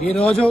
ఈరోజు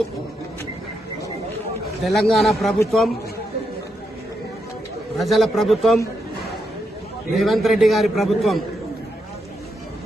తెలంగాణ ప్రభుత్వం ప్రజల ప్రభుత్వం రేవంత్ రెడ్డి గారి ప్రభుత్వం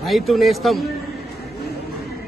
రైతు నేస్తం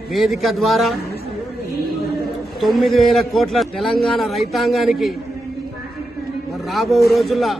వేదిక ద్వారా తొమ్మిది వేల కోట్ల తెలంగాణ రైతాంగానికి మరి రాబో రోజుల్లో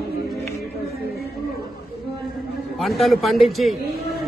పంటలు పండించి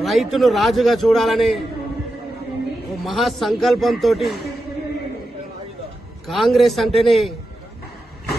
రైతును రాజుగా చూడాలనే ఓ మహా సంకల్పంతో కాంగ్రెస్ అంటేనే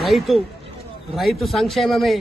రైతు రైతు సంక్షేమమే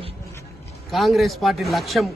కాంగ్రెస్ పార్టీ లక్ష్యం.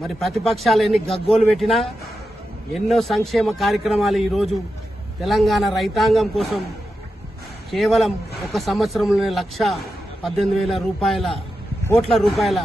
మరి ప్రతిపక్షాలు ఎన్ని గగ్గోలు పెట్టినా ఎన్నో సంక్షేమ కార్యక్రమాలు ఈరోజు తెలంగాణ రైతాంగం కోసం కేవలం ఒక సంవత్సరంలోనే లక్ష పద్దెనిమిది వేల రూపాయల కోట్ల రూపాయల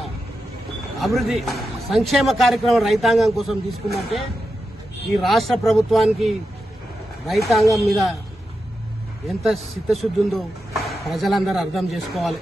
అభివృద్ధి సంక్షేమ కార్యక్రమం రైతాంగం కోసం తీసుకున్నట్టే ఈ రాష్ట్ర ప్రభుత్వానికి రైతాంగం మీద ఎంత చిత్తశుద్ధి ఉందో ప్రజలందరూ అర్థం చేసుకోవాలి.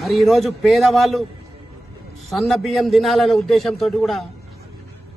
మరి ఈరోజు పేదవాళ్ళు సన్న బియ్యం తినాలనే ఉద్దేశంతో కూడా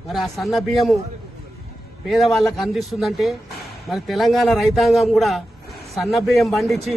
మరి ఆ సన్న బియ్యము పేదవాళ్ళకు అందిస్తుందంటే మరి తెలంగాణ రైతాంగం కూడా సన్న బియ్యం పండించి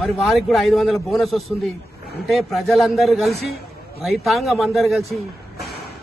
మరి వారికి కూడా ఐదు వందల బోనస్ వస్తుంది. అంటే ప్రజలందరూ కలిసి రైతాంగం అందరూ కలిసి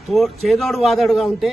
తో చేదోడు వాదోడుగా ఉంటే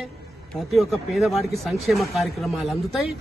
ప్రతి ఒక్క పేదవాడికి సంక్షేమ కార్యక్రమాలు అందుతాయి.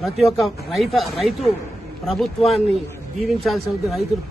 ప్రతి ఒక్క రైత రైతు ప్రభుత్వాన్ని దీవించాల్సి ఉంది రైతులు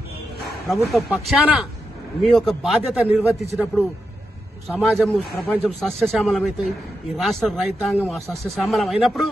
ప్రభుత్వ పక్షాన మీ యొక్క బాధ్యత నిర్వర్తించినప్పుడు సమాజం ప్రపంచం సస్యశ్యామలమైతాయి ఈ రాష్ట్ర రైతాంగం ఆ సస్యశ్యామలం అయినప్పుడు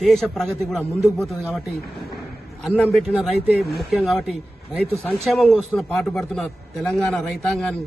దేశ ప్రగతి కూడా ముందుకు పోతుంది కాబట్టి అన్నం పెట్టిన రైతే ముఖ్యం కాబట్టి రైతు సంక్షేమంగా వస్తున్న పాటుపడుతున్న తెలంగాణ రైతాంగాన్ని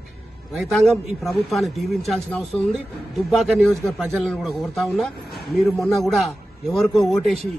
రైతాంగం ఈ ప్రభుత్వాన్ని దీవించాల్సిన అవసరం ఉంది. దుబ్బాక నియోజకవర్గ ప్రజలను కూడా కోరుతా ఉన్నా మీరు మొన్న కూడా ఎవరికో ఓటేసి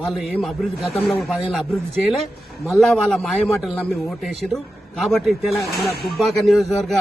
వాళ్ళు ఏం అభివృద్ధి గతంలో కూడా పదేళ్ళు అభివృద్ధి చేయలే మళ్ళా వాళ్ళ మాయమాటలు నమ్మి ఓటేసిండ్రు కాబట్టి తెల మన దుబ్బాక నియోజకవర్గ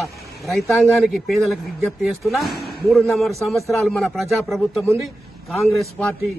రైతాంగానికి పేదలకు విజ్ఞప్తి చేస్తున్నా మూడున్నర సంవత్సరాలు మన ప్రజా ప్రభుత్వం ఉంది. కాంగ్రెస్ పార్టీ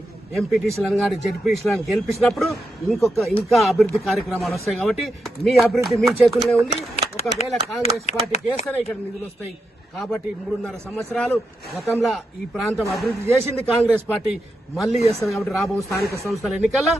ఎంపీటీసీలను కానీ జడ్పీటీసీలను గెలిపించినప్పుడు ఇంకొక ఇంకా అభివృద్ధి కార్యక్రమాలు వస్తాయి కాబట్టి మీ అభివృద్ధి మీ చేతుల్లోనే ఉంది. ఒకవేళ కాంగ్రెస్ పార్టీ చేస్తేనే ఇక్కడ నిధులు వస్తాయి. కాబట్టి మూడున్నర సంవత్సరాలు గతంలో ఈ ప్రాంతం అభివృద్ధి చేసింది కాంగ్రెస్ పార్టీ మళ్ళీ చేస్తుంది కాబట్టి రాబో స్థానిక సంస్థల ఎన్నికల్లో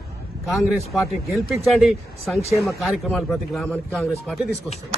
కాంగ్రెస్ పార్టీ గెలిపించండి. సంక్షేమ కార్యక్రమాలు ప్రతి గ్రామానికి కాంగ్రెస్ పార్టీ తీసుకొస్తుంది.